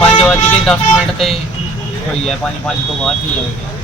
ਪੰਜ ਵੱਜ ਕੇ 10 ਮਿੰਟ ਤੇ ਹੋਈ ਹੈ ਪੰਜ ਪੰਜ ਤੋਂ ਬਾਅਦ ਹੀ ਹੋਈ ਹੈ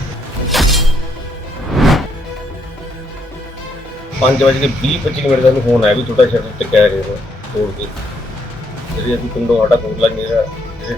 ਪੰਜ ਵਜੇ ਕੇ 20 25 ਮਿੰਟ ਦਾ ਮੈਨੂੰ ਫੋਨ ਆਇਆ ਵੀ ਤੁਹਾਡਾ ਸ਼ਟਰ ਟਿਕਿਆ ਗਿਆ ਹੈ ਤੋੜ ਕੇ। ਜਿਹੜੀ ਅਸੀਂ ਪਿੰਡੋਂ ਸਾਡਾ ਕੋਲ ਲੱਗ ਗਿਆ ਜਿਹੜੇ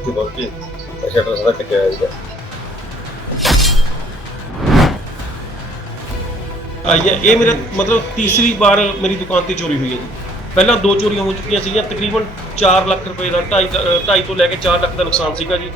ਤਾਂ ਸ਼ਟਰ ਸਾਡਾ ਟਿਕਿਆ ਹੋਇਆ ਸੀਗਾ ਆਈ ਹੈ ਇਹ ਮੇਰਾ ਮਤਲਬ ਤੀਸਰੀ ਵਾਰ ਮੇਰੀ ਦੁਕਾਨ ਤੇ ਚੋਰੀ ਹੋਈ ਹੈ ਜੀ। ਪਹਿਲਾਂ ਦੋ ਚੋਰੀਆਂ ਹੋ ਚੁੱਕੀਆਂ ਸੀਗੀਆਂ ਤਕਰੀਬਨ 4 ਲੱਖ ਰੁਪਏ ਦਾ 2.5 ਤੋਂ ਲੈ ਕੇ 4 ਲੱਖ ਦਾ ਨੁਕਸਾਨ ਸੀਗਾ ਜੀ।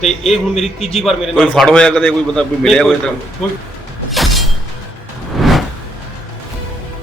ਤੇ ਇਹ ਹੁਣ ਮੇਰੀ ਤੀਜੀ ਵਾਰ ਮੇਰੇ ਕੋਈ ਨਾਲ ਫੜ ਹੋਇਆ ਕਦੇ ਕੋਈ ਪਤਾ ਕੋਈ ਮਿਲਿਆ ਕੋਈ ਤਾਂ? ਕੋਈ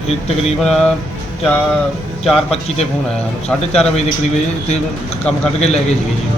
ਇਹ ਤਕਰੀਬਨ 4 4:25 ਤੇ ਫੋਨ ਆਇਆ ਸਾਨੂੰ 4:30 ਵਜੇ ਦੇ ਕਰੀਬ ਇਹ ਤੇ ਕੰਮ ਕੱਢ ਕੇ ਲੈ ਗਏ ਸੀਗੇ ਜੀ।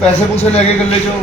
ਪੈਸੇ ਪੂਸੇ ਲੈ ਕੇ ਗੱਲੇ ਚੋਂ?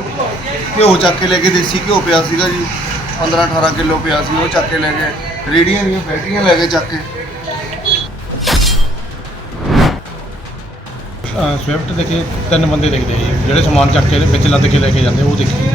ਘਿਓ ਚੱਕ ਕੇ ਲੈ ਕੇ ਦੇਸੀ ਘਿਓ ਪਿਆ ਸੀਗਾ ਜੀ। 15 18 ਕਿਲੋ ਪਿਆ ਸੀ ਉਹ ਚੱਕ ਕੇ ਲੈ ਗਏ। ਰੇੜੀਆਂ ਦੀਆਂ ਬੈਟਰੀਆਂ ਲੈ ਕੇ ਚੱਕ ਕੇ। ਸਵਿਫਟ ਦੇਖੇ ਤਿੰਨ ਬੰਦੇ ਦਿਖਦੇ ਜੀ ਜਿਹੜੇ ਸਮਾਨ ਚੱਕ ਕੇ ਇਹਦੇ ਵਿੱਚ ਲੱਦ ਕੇ ਲੈ ਕੇ ਜਾਂਦੇ ਉਹ ਦੇਖੇ।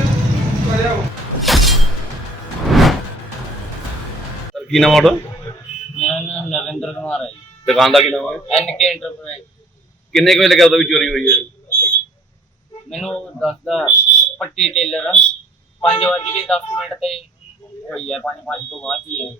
ਕੀ ਨਾਮ ਆਟੋ ਮੇਰਾ ਨਾਮ ਨਰਿੰਦਰ ਕੁਮਾਰ ਹੈ ਜੀ। ਦੁਕਾਨ ਦਾ ਕੀ ਨਾਮ ਹੈ ਐਨ ਕੇ ਇੰਟਰਪ੍ਰਾਈਜ਼ ਕਿੰਨੇ ਕੁ ਵਜੇ ਲੱਗਿਆ ਉਹਦਾ ਵੀ ਚੋਰੀ ਹੋਈ ਹੈ? ਮੈਨੂੰ ਦੱਸਦਾ ਪੱਟੀ ਟੇਲਰ 5 ਵੱਜ ਕੇ 10 ਮਿੰਟ ਤੇ ਹੋਈ ਹੈ ਪੰਜ ਪੰਜ ਤੋਂ ਬਾਅਦ ਹੀ ਹੈ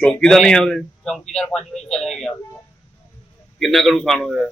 ਚੌਂਕੀ ਦਾ ਨਹੀਂ ਆ ਉਹਦੇ ਚੌਂਕੀਦਾਰ 5 ਵਜੇ ਚਲੇ ਗਿਆ ਕਿੰਨਾ ਕੁ ਨੁਕਸਾਨ ਹੋਇਆ?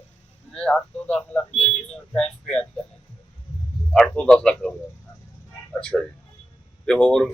ਮੇਰੇ 8 ਤੋਂ 10 ਲੱਖ ਦੇ ਵਿੱਚ ਕੈਸ਼ ਪਿਆ ਦੀ ਗੱਲ 8 ਤੋਂ 10 ਲੱਖ ਹੋ ਗਿਆ। ਅੱਛਾ ਜੀ। ਤੇ ਹੋਰ?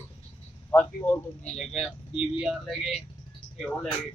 ਬਾਕੀ ਹੋਰ ਕੁਝ ਨਹੀਂ ਲੈ ਗਏ। ਡੀਵੀਆਰ ਲੈ ਗਏ ਤੇ ਉਹ ਲੈ ਗਏ।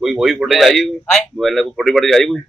ਕੋਈ ਹੋਈ ਫੁਟੇਜ ਆਈ ਕੋਈ ਮੋਬਾਈਲ ਨਾਲ ਕੋਈ ਫੋਟੋ ਫੋਟੋ ਆਈ ਕੋਈ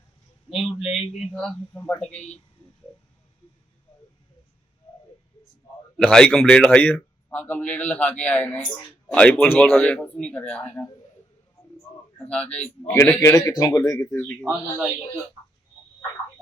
ਨਹੀਂ ਉਹ ਲੈ ਗਏ ਸਾਰਾ ਸਿਸਟਮ ਪਟ ਗਈ ਲਿਖਾਈ ਕੰਪਲੇਂਟ ਲਿਖਾਈ ਹੈ? ਹਾਂ ਕੰਪਲੀਟ ਲਿਖਾ ਕੇ ਆਏ ਨੇ। ਆਈ ਪੁਲਿਸ ਵਾਲੇ ਸਾਰੇ? ਕੁਝ ਨਹੀਂ ਕਰਿਆ ਹੈਗਾ। ਲਿਖਾ ਕੇ ਕਿਹੜੇ ਕਿਹੜੇ ਕਿੱਥੋਂ ਕੋਲੇ ਕਿੱਥੇ ਸੀ ਆ ਲਗਾਈ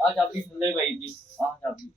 ਆ ਚਾਬੀ ਥੱਲੇ ਪਈ ਸੀ। ਆ ਚਾਬੀ।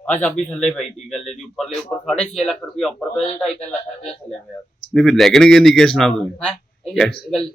ਆ ਚਾਬੀ ਥੱਲੇ ਪਈ ਸੀ ਗੱਲੇ ਦੀ ਉੱਪਰਲੇ ਉੱਪਰ 6.5 ਲੱਖ ਰੁਪਏ ਉੱਪਰ ਪਏ 2.5 ਲੱਖ ਰੁਪਏ ਥੱਲੇ ਹੋਇਆ ਨਹੀਂ ਫਿਰ ਲੈ ਕੇ ਨਹੀਂ ਗਏ ਕੇਸ ਨਾਲ ਤੁਸੀਂ? ਹੈ. ਇਹ ਗੱਲ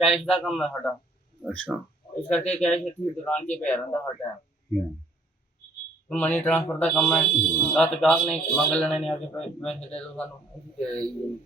ਕੈਸ਼ ਦਾ ਕੰਮ ਹੈ ਸਾਡਾ। ਅੱਛਾ। ਇਸ ਕਰਕੇ ਕੈਸ਼ ਇੱਥੇ ਦੁਕਾਨ 'ਤੇ ਪਿਆ ਰਹਿੰਦਾ ਸਾਡਾ ਹੂੰ। ਮਨੀ ਟ੍ਰਾਂਸਫਰ ਦਾ ਕੰਮ ਹੈ। ਰਾਤ ਗਾਹਕ ਨੇ ਮੰਗ ਲੈਣੇ ਨੇ ਆ ਕੇ ਪੈ- ਪੈਸੇ ਦੇ ਦਿਓ ਸਾਨੂੰ। ਅਸੀਂ ਦੇ ਦਈਏ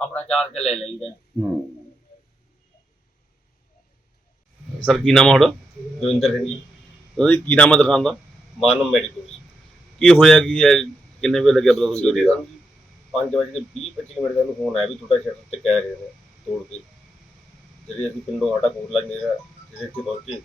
ਆਪਣਾ ਚਾਰਜ ਲੈ ਲਈਦਾ ਹੂੰ। ਸਰ ਕੀ ਨਾਮ ਹੈ ਤੁਹਾਡਾ? ਦਵਿੰਦਰ ਸਿੰਘ ਜੀ। ਉਹਦੀ ਕੀ ਨਾਮ ਹੈ ਦੁਕਾਨ ਦਾ? ਮਾਨਵ ਮੈਡੀਕਲ। ਕੀ ਹੋਇਆ ਕੀ ਹੈ? ਕਿੰਨੇ ਵਜੇ ਲੱਗਿਆ ਪਤਾ ਤੁਹਾਨੂੰ ਚੋਰੀ ਦਾ? ਪੰਜ ਵਜੇ ਕੇ 20 25 ਮਿੰਟ ਦਾ ਮੈਨੂੰ ਫੋਨ ਆਇਆ ਵੀ ਤੁਹਾਡਾ ਸ਼ਟਰ ਟਿਕਿਆ ਗਿਆ ਹੈ ਤੋੜ ਕੇ। ਜਿਹੜੀ ਅਸੀਂ ਪਿੰਡੋਂ ਸਾਡਾ ਕੋਲ ਲੱਗ ਗਿਆ ਜਿਹੜੇ ਇੱਥੇ ਪਹੁੰਚੇ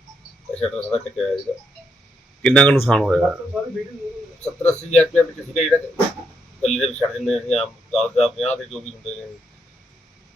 ਤਾਂ ਸ਼ਟਰ ਸਾਡਾ ਟਿਕਿਆ ਹੋਇਆ ਸੀਗਾ ਕਿੰਨਾ ਕੁ ਨੁਕਸਾਨ ਹੋਇਆ? 70 80 ਹਜ਼ਾਰ ਰੁਪਏ ਵਿੱਚ ਸੀਗਾ ਜਿਹੜਾ ਕਿ ਗੱਲੇ ਦੇ ਵਿੱਚ ਛੱਡ ਦਿੰਦੇ ਅਸੀਂ ਆਮ 10 ਦਾ 50 ਦੇ ਜੋ ਵੀ ਹੁੰਦੇ ਨੇ।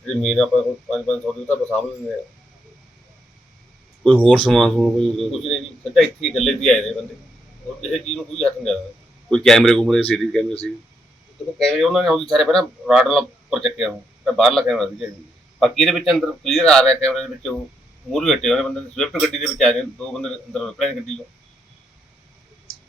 ਜਿਹੜੇ ਮੇਨ ਆਪਾਂ 5 500 ਦੇ ਤਾਂ ਆਪਾਂ ਸਾਂਭ ਲੈਂਦੇ ਆ। ਕੋਈ ਹੋਰ ਸਮਾਨ ਸਮੂਨ ਕੋਈ ਕੁਝ ਨਹੀਂ ਜੀ ਸਿੱਧਾ ਇੱਥੇ ਹੀ ਗੱਲੇ ਦੀ ਆਏ ਨੇ ਬੰਦੇ। ਹੋਰ ਕਿਸੇ ਚੀਜ਼ ਨੂੰ ਕੋਈ ਹੱਥ ਨਹੀਂ ਲਾਇਆ। ਕੋਈ ਕੈਮਰੇ ਕੁਮਰੇ ਸੀਡੀ ਕੈਮਰੇ ਸੀ? ਦੇਖੋ ਕੈਮਰੇ ਉਹਨਾਂ ਨੇ ਉਹਦੀ ਸਾਰੇ ਪਹਿਲਾਂ ਰਾਡ ਨਾਲ ਉੱਪਰ ਚੱਕਿਆ ਉਹ ਤਾਂ ਬਾਹਰਲਾ ਕੈਮਰਾ ਸੀਗਾ ਜੀ। ਬਾਕੀ ਇਹਦੇ ਵਿੱਚ ਅੰਦਰ ਕਲੀਅਰ ਆ ਰਿਹਾ ਕੈਮਰੇ ਦੇ ਵਿੱਚ ਉਹ। ਮੂਹਰੇ ਬੈਠੇ ਹੋਏ ਨੇ ਬੰਦੇ। ਸਵਿਫਟ ਗੱਡੀ ਦੇ ਵਿੱਚ ਆ ਗਏ। ਦੋ ਬੰਦੇ ਅੰਦਰ ਨਿਕਲੇ ਨੇ ਗੱਡੀ ਚੋਂ।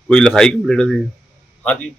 ਕੋਈ ਲਿਖਾਈ ਕੰਪਲੀਟ ਸੀ ਹਾਂਜੀ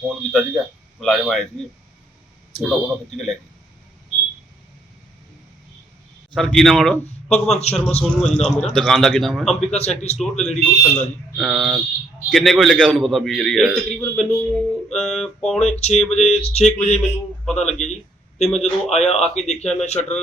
ਫੋਨ ਕੀਤਾ ਸੀਗਾ ਮੁਲਾਜ਼ਮ ਆਏ ਸੀ ਉਹਨਾਂ ਉਹਨਾਂ ਖਿੱਚ ਕੇ ਲੈ ਗਏ। ਸਰ ਕੀ ਨਾਮ ਹੈ ਤੁਹਾਡਾ ਭਗਵੰਤ ਸ਼ਰਮਾ ਸੋਨੂ ਹੈ ਜੀ ਨਾਮ ਮੇਰਾ। ਦੁਕਾਨ ਦਾ ਕੀ ਨਾਮ ਹੈ ਅੰਬਿਕਾ ਸੈਂਟੀ store lady road Khanna ji. ਅਹ ਕਿੰਨੇ ਕੋਈ ਲੱਗਿਆ ਤੁਹਾਨੂੰ ਪਤਾ ਵੀ ਜਿਹੜੀ ਹੈ? ਤਕਰੀਬਨ ਮੈਨੂੰ ਅਹ, ਪੌਣੇ 6 ਵਜੇ 6 ਵਜੇ ਮੈਨੂੰ ਪਤਾ ਲੱਗਿਆ ਜੀ। ਤੇ ਮੈਂ ਜਦੋਂ ਆਇਆ ਆ ਕੇ ਦੇਖਿਆ ਮੈਂ ਸ਼ਟਰ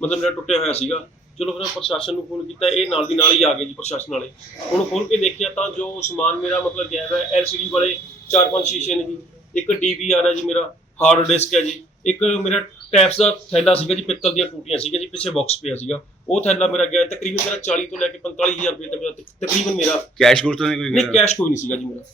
ਮਤਲਬ ਮੇਰਾ ਟੁੱਟਿਆ ਹੋਇਆ ਸੀਗਾ ਚਲੋ ਫਿਰ ਪ੍ਰਸ਼ਾਸਨ ਨੂੰ ਫੋਨ ਕੀਤਾ ਇਹ ਨਾਲ ਦੀ ਨਾਲ ਹੀ ਆ ਗਏ ਜੀ ਪ੍ਰਸ਼ਾਸਨ ਵਾਲੇ। ਹੁਣ ਖੋਲ ਕੇ ਦੇਖਿਆ ਤਾਂ ਜੋ ਸਮਾਨ ਮੇਰਾ ਮਤਲਬ ਗਿਆ ਹੈ ਐਲਸੀਡੀ ਵਾਲੇ 4-5 ਸ਼ੀਸ਼ੇ ਨੇ ਜੀ। ਇੱਕ ਡੀਵੀਆਰ ਹੈ ਜੀ ਮੇਰਾ ਹਾਰਡ ਡਿਸਕ ਹੈ ਜੀ। ਇੱਕ ਮੇਰਾ ਟੈਪਸ ਦਾ ਥੈਲਾ ਸੀਗਾ ਜੀ ਪਿੱਤਲ ਦੀਆਂ ਟੂਟੀਆਂ ਸੀਗੀਆਂ ਜੀ ਪਿੱਛੇ ਬਾਕਸ ਪਿਆ ਸੀਗਾ। ਉਹ ਥੈਲਾ ਮੇਰਾ ਗਿਆ ਤਕਰੀਬਨ ਮੇਰਾ 40 ਤੋਂ ਲੈ ਕੇ 45000 ਰੁਪਏ ਤੱਕ ਤਕਰੀਬਨ ਮੇਰਾ। ਕੈਸ਼ ਤਾਂ ਨਹੀਂ ਕੋਈ ਨਹੀਂ ਕੈਸ਼ ਕੋਈ ਨਹੀਂ ਸੀਗਾ ਜੀ ਮੇਰਾ।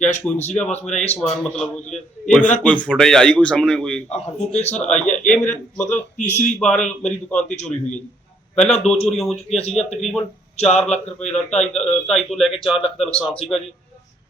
ਕੈਸ਼ ਕੋਈ ਨਹੀਂ ਸੀਗਾ ਬਸ ਮੇਰਾ ਇਹ ਸਮਾਨ ਮਤਲਬ ਉਹ ਸੀਗਾ। ਇਹ ਮੇਰਾ ਕੋਈ ਫੁਟੇਜ ਆਈ ਕੋਈ ਸਾਹਮਣੇ ਕੋਈ? ਫੁਟੇਜ ਸਰ ਆਈ ਹੈ। ਇਹ ਮੇਰੇ ਮਤਲਬ ਤੀਸਰੀ ਵਾਰ ਮੇਰੀ ਦੁਕਾਨ ਤੇ ਚੋਰੀ ਹੋਈ ਹੈ ਜੀ। ਪਹਿਲਾਂ ਦੋ ਚੋਰੀਆਂ ਹੋ ਚੁੱਕੀਆਂ ਸੀਗੀਆਂ ਤਕਰੀਬਨ 4 ਲੱਖ ਰੁਪਏ ਦਾ 2.5 ਤੋਂ ਲੈ ਕੇ 4 ਲੱਖ ਦਾ ਨੁਕਸਾਨ ਸੀਗਾ ਜੀ।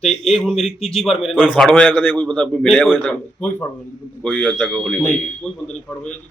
ਤੇ ਇਹ ਹੁਣ ਮੇਰੀ ਤੀਜੀ ਵਾਰ ਮੇਰੇ ਕੋਈ ਫੜ ਹੋਇਆ ਕਦੇ ਕੋਈ ਪਤਾ ਕੋਈ ਮਿਲਿਆ ਕੋਈ ਤਾਂ? ਕੋਈ ਫੜ ਹੋਇਆ ਨਹੀਂ ਬੰਦਾ। ਕੋਈ ਅਜੇ ਤੱਕ ਉਹ ਨਹੀਂ ਨਹੀਂ ਹੋਈ ਕੋਈ ਬੰਦਾ ਨਹੀਂ ਫੜ ਹੋਇਆ ਜੀ।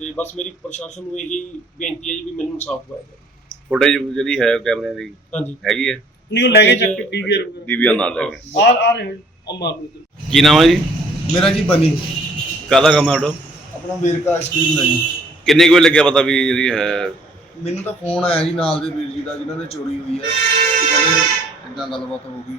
ਤੇ ਬਸ ਮੇਰੀ ਪ੍ਰਸ਼ਾਸਨ ਨੂੰ ਇਹੀ ਬੇਨਤੀ ਹੈ ਜੀ ਵੀ ਮੈਨੂੰ ਇਨਸਾਫ ਦਿਵਾਇਆ ਜਾਵੇ। ਫੁਟੇਜ ਜਿਹੜੀ ਹੈ ਕੈਮਰੇ ਦੀ ਹਾਂਜੀ। ਹੈਗੀ ਹੈ? ਨਹੀਂ ਉਹ ਲੈ ਕੇ ਚੱਕ ਡੀਵੀਆਰ ਡੀਵੀਆਰ ਨਾਲ ਲੈ ਕੇ। ਆ ਆ ਰਹੇ ਆ ਮਾਰ ਕੀ ਨਾਮ ਹੈ ਜੀ? ਮੇਰਾ ਜੀ ਬਣੀ ਕਾਹਦਾ ਕੰਮ ਹੈ ਤੁਹਾਡਾ? ਆਪਣਾ ਵੇਰਕਾ ਆਈਸਕ੍ਰੀਮ ਦਾ ਜੀ। ਕਿੰਨੇ ਕੋਈ ਲੱਗਿਆ ਪਤਾ ਵੀ ਜਿਹੜੀ ਹੈ ਮੈਨੂੰ ਤਾਂ ਫੋਨ ਆਇਆ ਜੀ ਨਾਲ ਦੇ ਵੀਰ ਜੀ ਦਾ ਜਿਨ੍ਹਾਂ ਦੇ ਚੋਰੀ ਹੋਈ ਹੈ। ਤੇ ਕਹਿੰਦੇ ਇਦਾਂ ਗੱਲਬਾਤ ਹੋ ਗਈ।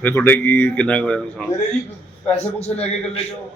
ਫਿਰ ਤੁਹਾਡੇ ਕੀ ਕਿੰਨਾ ਕੁ ਹੋਇਆ ਨੁਕਸਾਨ? ਮੇਰੇ ਜੀ ਪੈਸੇ ਪੂਸੇ ਲੈ ਕੇ ਗੱਲੇ ਚੋਂ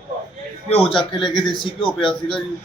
ਘਿਓ ਚੱਕ ਕੇ ਲੈ ਕੇ ਦੇਸੀ ਘਿਓ ਪਿਆ ਸੀਗਾ ਜੀ।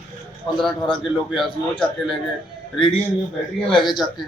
15 18 ਕਿਲੋ ਪਿਆ ਸੀ ਉਹ ਚੱਕ ਕੇ ਲੈ ਗਏ। ਰੇੜੀਆਂ ਦੀਆਂ ਬੈਟਰੀਆਂ ਲੈ ਕੇ ਚੱਕ ਕੇ।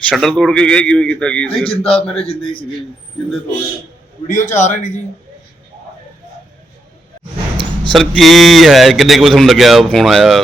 ਸ਼ਟਰ ਤੋੜ ਕੇ ਗਏ ਕਿਵੇਂ ਕੀਤਾ ਕੀ ਨਹੀਂ ਜਿੰਦਾ ਮੇਰੇ ਜਿੰਦੇ ਹੀ ਸੀਗੇ ਜੀ ਜਿੰਦੇ ਤੋੜੇ। ਵੀਡੀਓ ਚ ਆ ਰਹੇ ਨਹੀਂ ਜੀ। ਸਰ ਕੀ ਹੈ ਕਿੰਨੇ ਕੁ ਵਜੇ ਤੁਹਾਨੂੰ ਲੱਗਿਆ ਫੋਨ ਆਇਆ?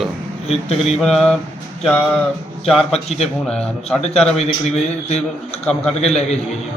ਇਹ ਤਕਰੀਬਨ 4 4:25 ਤੇ ਫੋਨ ਆਇਆ ਸਾਨੂੰ। 4:30 ਵਜੇ ਦੇ ਕਰੀਬ ਇੱਥੇ ਕੰਮ ਕੱਢ ਕੇ ਲੈ ਗਏ ਸੀਗੇ ਜੀ।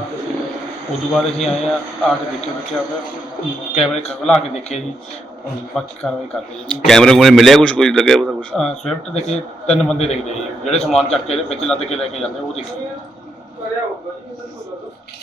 ਉਸ ਤੋਂ ਬਾਅਦ ਅਸੀਂ ਆਏ ਆ ਆ ਕੇ ਦੇਖਿਆ ਦੇਖਿਆ ਫਿਰ ਕੈਮਰੇ ਖੋਲਾ ਕੇ ਦੇਖੇ ਜੀ। ਹੁਣ ਬਾਕੀ ਕਾਰਵਾਈ ਕਰਦੇ ਜੀ। ਕੈਮਰੇ ਕੋਲੇ ਮਿਲਿਆ ਕੁਝ ਕੋਈ ਲੱਗਿਆ ਪਤਾ ਕੁਝ ਸਵਿਫਟ ਦੇਖੇ ਤਿੰਨ ਬੰਦੇ ਦਿਖਦੇ ਜੀ। ਜਿਹੜੇ ਸਮਾਨ ਚੱਕ ਕੇ ਇਹਦੇ ਵਿੱਚ ਲੱਦ ਕੇ ਲੈ ਕੇ ਜਾਂਦੇ ਉਹ ਦਿਖੇ।